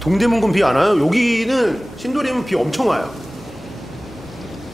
동대문군 비 안 와요? 여기는 신도림은 비 엄청 와요.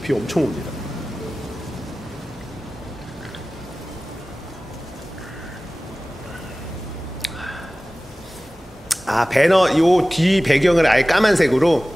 비 엄청 옵니다. 아 배너 요 뒤 배경을 아예 까만색으로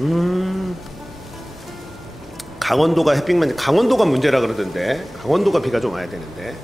음 강원도가 햇빛만 강원도가 문제라 그러던데 강원도가 비가 좀 와야 되는데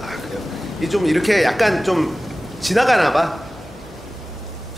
아 그래요 이 좀 이렇게 약간 좀 지나가나 봐.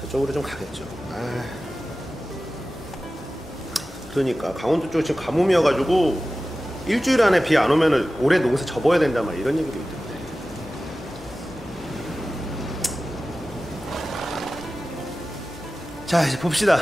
저쪽으로 좀 가겠죠. 아. 그러니까 강원도 쪽 지금 가뭄이어가지고 일주일 안에 비 안 오면은 올해 농사 접어야 된다 막 이런 얘기도 있던데. 자 이제 봅시다.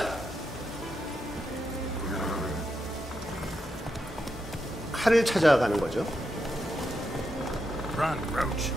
칼을 찾아가는 거죠. Run, Roach.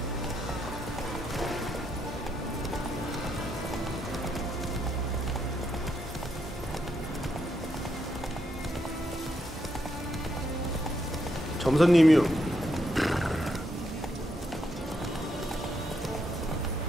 점선님이요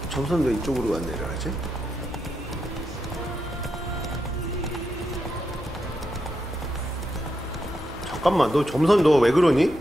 점선 왜 이쪽으로 안 내려가지? 잠깐만 너 점선 너 왜 그러니?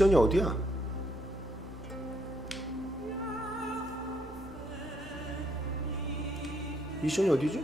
미션이 어디야? 미션이 어디지?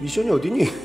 미션이 어디니?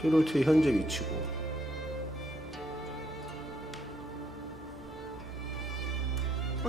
캐롤트의 현재 위치고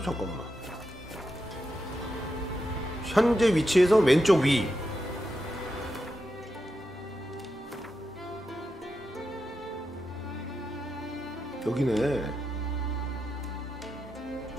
어 잠깐만. 현재 위치에서 왼쪽 위. 여기네.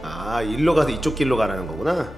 아 일로 가서 이쪽 길로 가라는 거구나.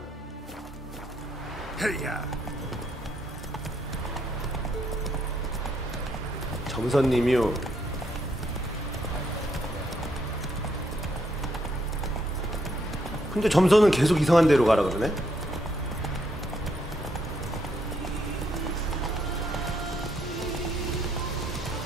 점선님이요 근데 점선은 계속 이상한 데로 가라 그러네?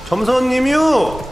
점선님이요!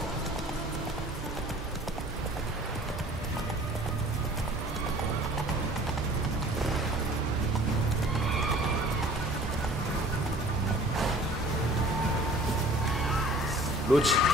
로치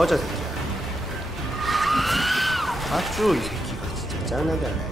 꺼져 새끼야. 아쭈 이 새끼가 진짜 짱나게 하네.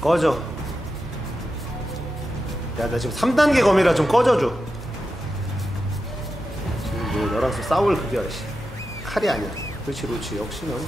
꺼져. 야 나 지금 3단계 검이라 좀 꺼져줘 너랑 싸울 그게 씨, 칼이 아니야. 그렇지 그렇지. 역시 넌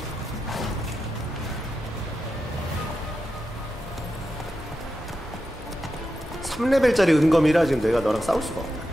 3레벨짜리 은검이라 지금 내가 너랑 싸울 수가 없다.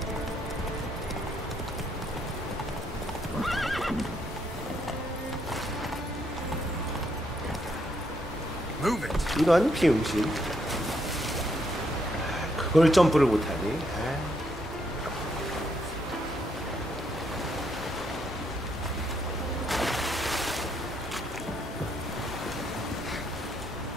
이런 비용신 그걸 점프를 못하니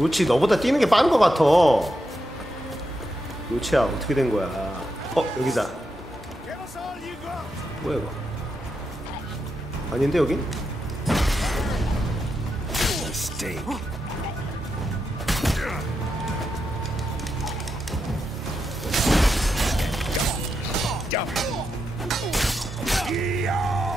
노치 너보다 뛰는 게 빠른 것 같아. 노치야 어떻게 된 거야? 어 여기다. 뭐야 이거? 아닌데 여긴?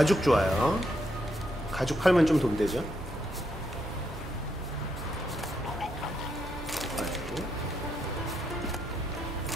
가죽 좋아요. 가죽 팔면 좀 돈 되죠.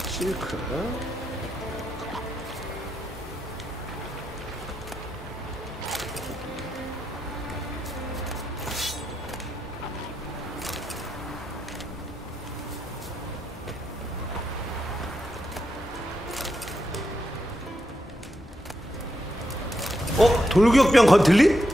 실크. 돌격병 건틀리?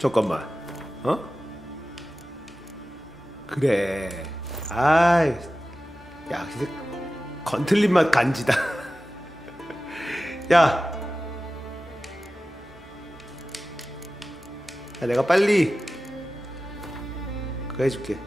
잠깐만. 어? 그래. 아이. 야, 근데 건틀린 맛 간지다. 야. 야, 내가 빨리 그거 해줄게.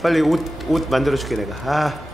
빨리 옷, 옷 만들어줄게, 내가. 아.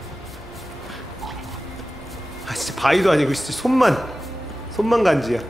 아 진짜 바위도 아니고 진짜 손만 손만 간지야.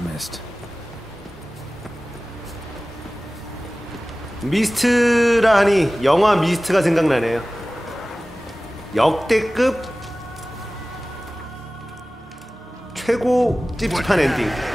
Missed? 미스트라 하니 영화 미스트가 생각나네요. 역대급 최고 찝찝한 엔딩.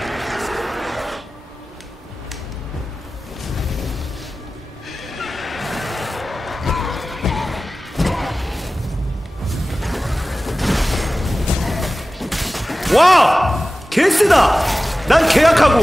개쓰다! 난 계약하고!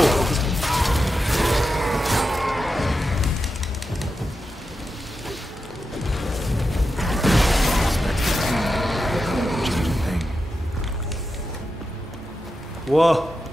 와.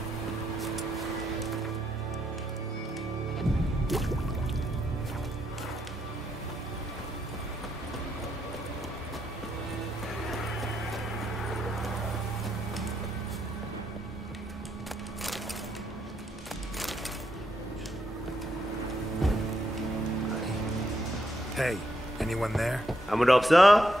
아무도 없어?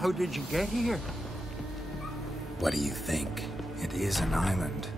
How did you get here? What do you think? It is an island.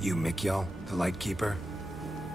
You, Mikjal, the Lightkeeper?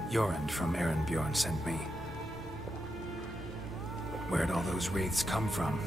Jorund from Bjorn sent me. Where'd all those wraiths come from?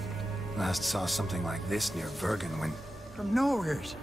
Last saw something like this near Vergen when... From nowheres.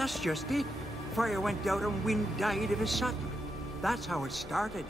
That's just it. Fire went out and wind died of a sudden. That's how it started.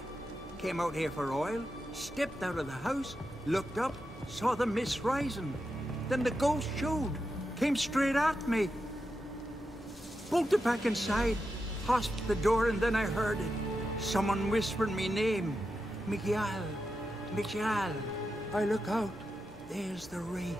Came out here for oil, stepped out of the house, looked up, saw the mist rising. Then the ghost showed, came straight at me. Bolted back inside, hosped the door, and then I heard it. Someone whispering me name. Miguel. Miguel. I look out. There's the wraith.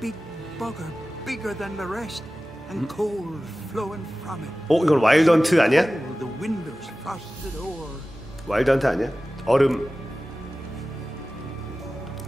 Big bugger, bigger than the rest And cold flowing from it. 어 이건 와일드 헌트 아니야? Cold, the windows frosted o'er. 와일드 헌트 아니야? 얼음.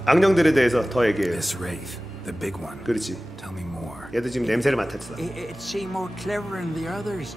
악령들에 대해서 더 얘기해요. This wraith, the big one. 그렇지. Tell me more. 얘도 지금 냄새를 맡았어. It, it seemed more clever than the others.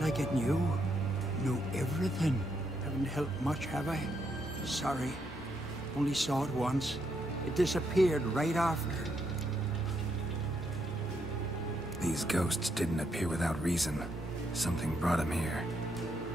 Like it knew. Knew everything. Haven't helped much, have I? Sorry. Only saw it once. It disappeared right after. These ghosts didn't appear without reason. Something brought them here.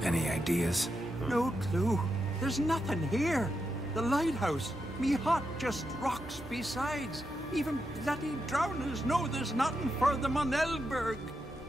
Any ideas? No clue. There's nothing here. The lighthouse. Me hut just rocks besides. Even bloody drowners know there's nothing for them on Elberg.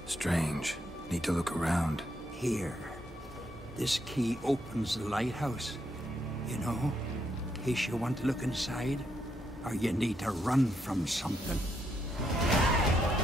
Strange. Need to look around. Here. This key opens the lighthouse. You know? case you want to look inside, or you need to run from something.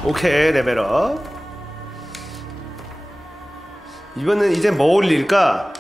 오케이 레벨업 이번엔 이제 뭐 올릴까?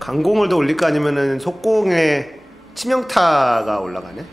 강공을 더 올릴까 아니면은 속공에 치명타가 올라가네?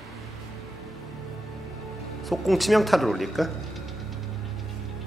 속공 치명타를 올릴까?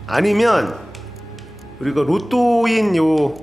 아니면 우리가 로또인 요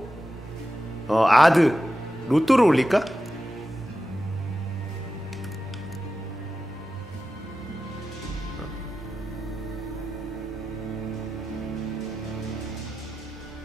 어, 아드 로또를 올릴까?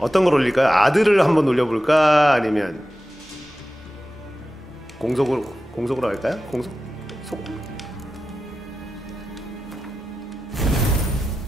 어떤 걸 올릴까요? 아들을 한번 올려볼까? 아니면 공속으로 공속으로 할까요? 공속 속.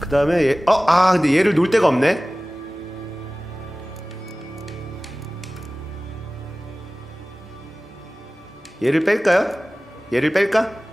그 다음에 얘, 어, 아 근데 얘를 놓을 데가 없네. 얘를 뺄까요? 얘를 뺄까?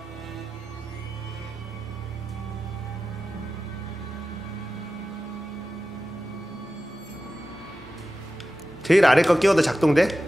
제일 아래 거 끼워도 작동돼?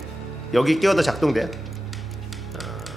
여기 끼워도 작동돼? 아.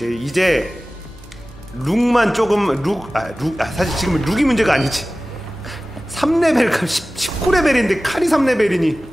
이제 look만 조금 look, 아, look, 아, 사실 지금 look이 문제가 아니지. 3레벨, 10, 19레벨인데 칼이 3레벨이니.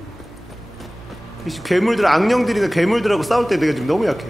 괴물들, 악령들이나 괴물들하고 싸울 때 내가 지금 너무 약해.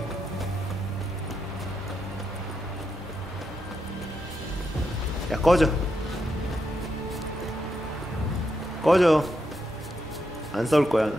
꺼져. 꺼져. 안 싸울 거야 나.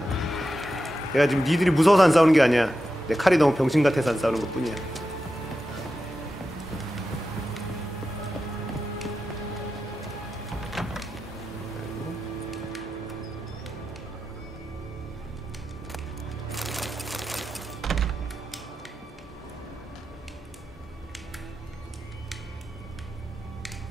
내가 지금 니들이 무서워서 안 싸우는 게 아니야. 내 칼이 너무 병신 같아서 안 싸우는 것 뿐이야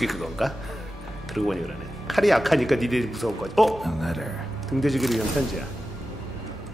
그게 그건가? 그러고 보니 그러네. 칼이 약하니까 니들이 무서운 거지. 어? 등대주기를 위한 편지야.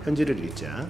편지를 읽자.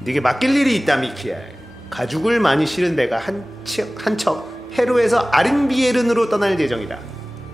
네게 맡길 일이 있다 미키엘. 가죽을 많이 실은 배가 한척 한척 헤로에서 아린비에른으로 떠날 예정이다.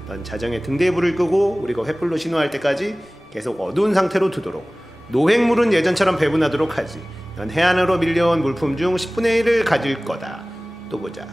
넌 자정에 등대에 불을 끄고 우리가 횃불로 신호할 때까지 계속 어두운 상태로 두도록 노획물은 예전처럼 배분하도록 하지 넌 해안으로 밀려온 물품 중 10분의 1을 가질 거다 또 보자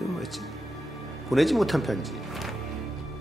이거 뭐였지? 보내지 못한 편지.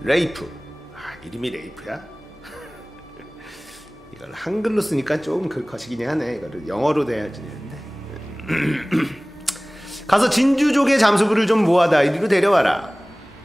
레이프. 아, 이름이 레이프야? 이걸 한글로 쓰니까 조금 그 거시기긴 하네. 이거를 영어로 돼야지 되는데. 가서 진주족의 잠수부를 좀 모아다 이리로 데려와라.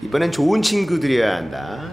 이번엔 좋은 친구들이어야 한다.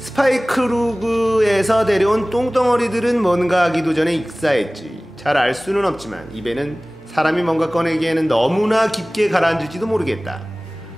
스파이크루그에서 데려온 똥덩어리들은 뭔가 하기도 전에 익사했지. 잘 알 수는 없지만 이 배는 사람이 뭔가 꺼내기에는 너무나 깊게 가라앉을지도 모르겠다.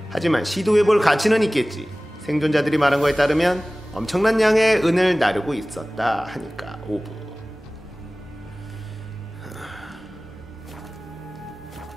하지만 시도해볼 가치는 있겠지. 생존자들이 말한 거에 따르면 엄청난 양의 은을 나르고 있었다 하니까 오브.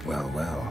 Well, well.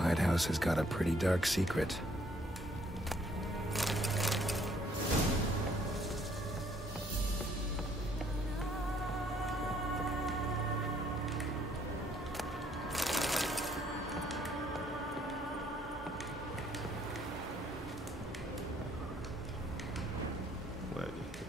Lighthouse has got a pretty dark secret.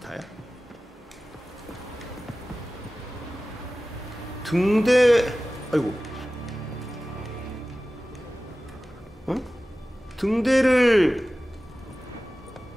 다야? 등대 아이고 응? 등대를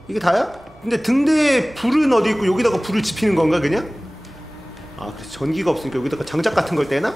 이게 다야? 근데 등대에 불은 어디 있고 여기다가 불을 지피는 건가 그냥? 아 그래서 전기가 없으니까 여기다가 장작 같은 걸 떼나?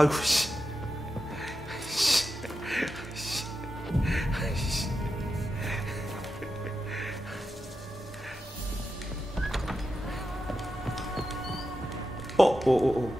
아이고 씨. 씨. 씨. 씨. 어, 어, 어, 어.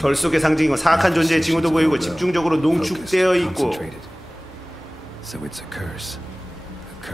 결속의 상징이고 사악한 존재의 징후도 보이고 집중적으로 농축되어 있고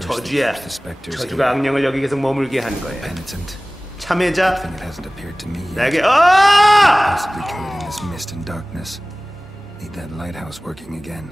저주야 저주가 악령을 여기 계속 머물게 한 거예요. Penitent. 참회자 Thing it hasn't appeared to me yet. 나에게 아! Possibly killed in this mist and darkness. Need that lighthouse working again.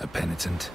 A penitent.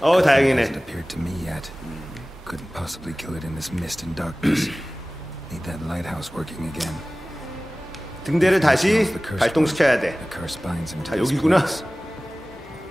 어 Hasn't 다행이네. appeared to me yet. Couldn't possibly kill it in this mist and darkness. Need that lighthouse working again. 등대를 다시 발동시켜야. 돼. 아, 여기구나. place.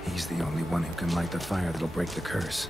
He's the only one who can light the fire that'll break the curse.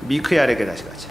미크야에게 다시 가자.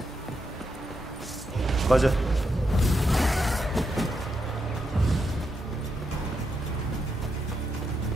꺼져.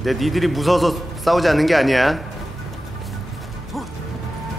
내 니들이 무서워서 싸우지 않는 게 아니야.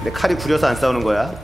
내 칼이 구려서 안 싸우는 거야.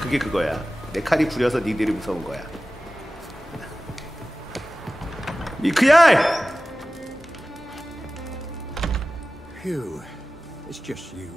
그게 그거야. 내 칼이 구려서 니들이 무서운 거야. Phew. It's just you.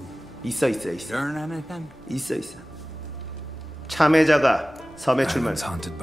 있어 있어 있어 Learn anything? 있어 있어. 참회자가 섬에 출몰.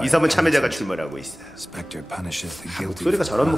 이 섬은 참회자가. 출몰하고 있어. Spectre punishes the guilty 목소리가 저런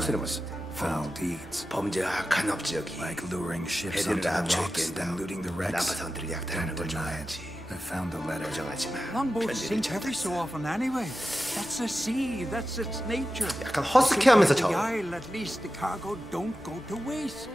foul deeds, 범죄와 악한 업적이 like luring ships 애들을 onto the 압축해 rocks 깬다. and looting the wrecks. 남파선들을 약탈하는 걸 좋아하지. it. I found the letter. 정하지 마. Longboats 편지를 sink every so 찾았어. often anyway. That's the sea. That's its nature. 약간 허스키하면서 the 저. isle, at least the cargo don't go to waste.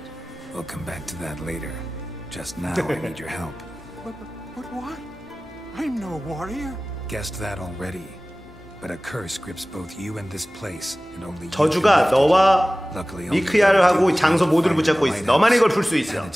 We'll come back to that later. Just now, I need your help. But, but, but what? I'm no warrior. Guessed that already. 저주가. 너와 미크야를 you 하고 can 장소 모두를 붙잡고 있어. 너만 이걸 풀 수 있어.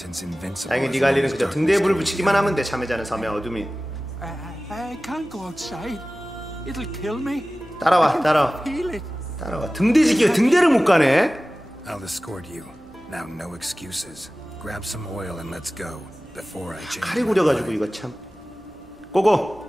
다행히 네가 할 long 일은 as 그저 등대에 불을 붙이기만 하면 돼. 참회자는 섬의 어둠이. 따라와, 따라와. 따라와. 등대지기가 등대를 못 가네. I'll escort you. Now, no excuses. Grab some oil and let's go before I change. 칼이 구려가지고. 이거 참. 고고.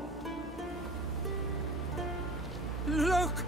Look!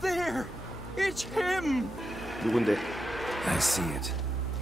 There! It's him! Duende. I see it.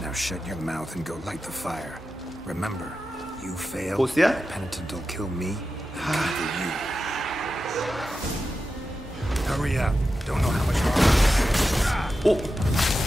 Now shut your mouth and go light the fire. Remember, you fail. The penitent will kill me. Hurry up. Don't know how much longer. Oh!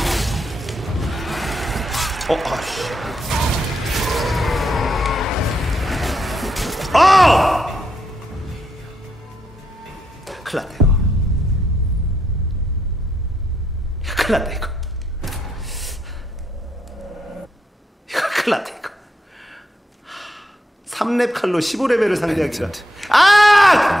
3렙 칼로 15레벨을 상대하기가. 아!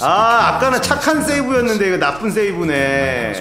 아 아까는 착한 세이브였는데 이거 나쁜 세이브네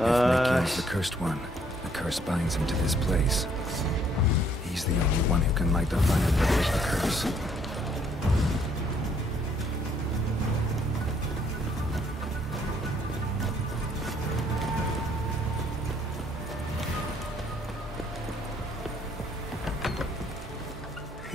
아,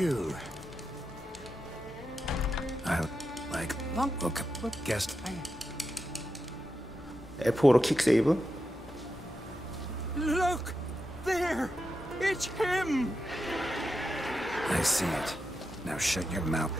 Phew. I like. Long- Look, guessed. F5로 킥 세이브 Look! There! It's him! I see it. Now shut your mouth.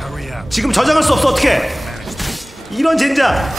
Hurry up. 지금 저장할 수 없어 어떻게 이런 젠장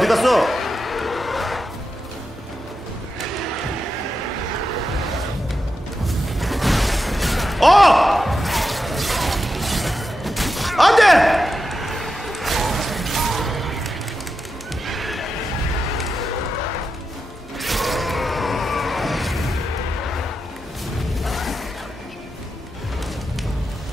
어디 갔어? 어!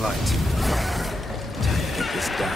Light. Time to get this done.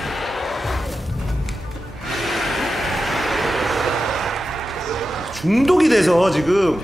중독이 돼서 지금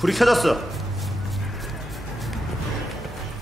불이 켜졌어.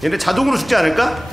얘네 자동으로 죽지 않을까?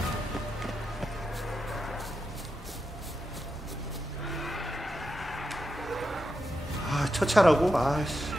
아, 처차라고? 아씨.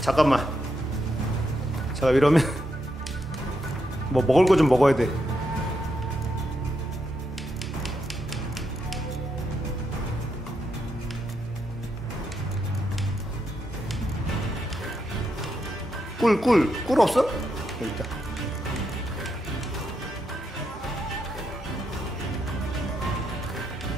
잠깐만. 제가 이러면 뭐 먹을 거 좀 먹어야 돼. 꿀, 꿀, 꿀 없어? 여기 있다.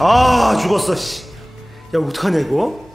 아 죽었어 씨. 야 어떡하냐 이거?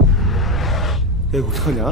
야 이거 어떡하냐?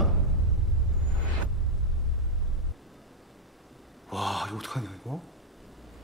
와 이거 어떡하냐 이거?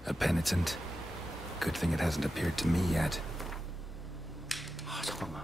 A penitent. Good thing it hasn't appeared to me yet. 아 잠깐만.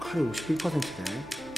칼이 51%네.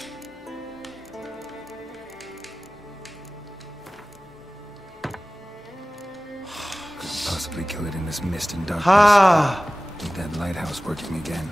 kill it in this mist and darkness. 아 Need that lighthouse working again.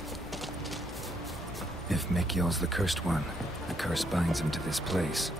If Mikyol's the cursed one, the curse binds him to this place.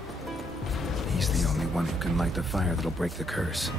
He's the only one who can light the fire that'll break the curse.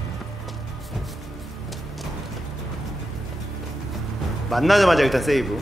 만나자마자 일단 세이브.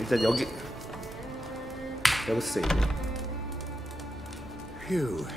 일단 여기 that was safe. Phew.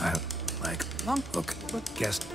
I like long look what guest.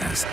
Yes.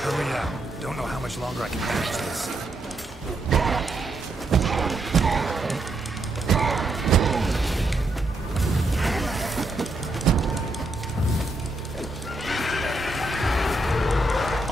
Hurry up. Don't know how much longer I can manage this.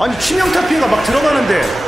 아니 치명타 피해가 막 들어가는데.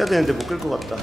끌어야 되는데 못 끌 것 같다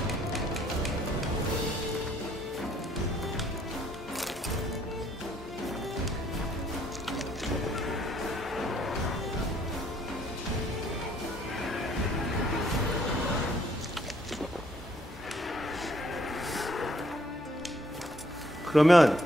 그러면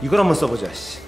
이걸 한번 써보자 씨.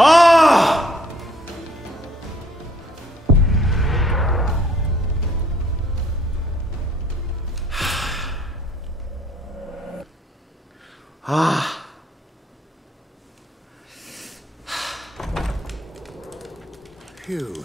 아! 아. Phew.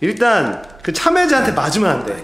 일단 그 참여자한테 맞으면 안 돼.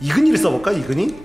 이근이를 써볼까? 이근이?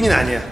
이근이는 아니야.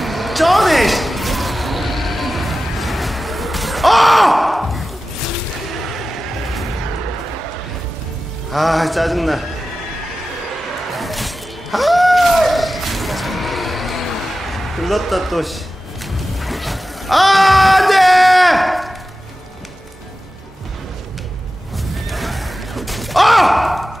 아!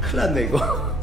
큰일 났네 이거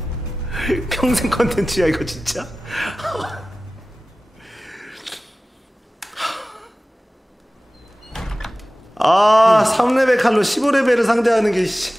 평생 컨텐츠야 이거 진짜 아 3레벨 칼로 15레벨을 상대하는 게 씨.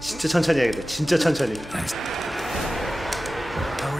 진짜 천천히 해야겠다 진짜 천천히.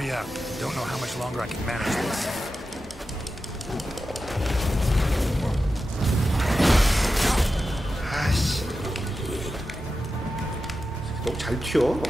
Hurry up. Don't know how much longer I can manage this. 아씨 너무 잘 튀어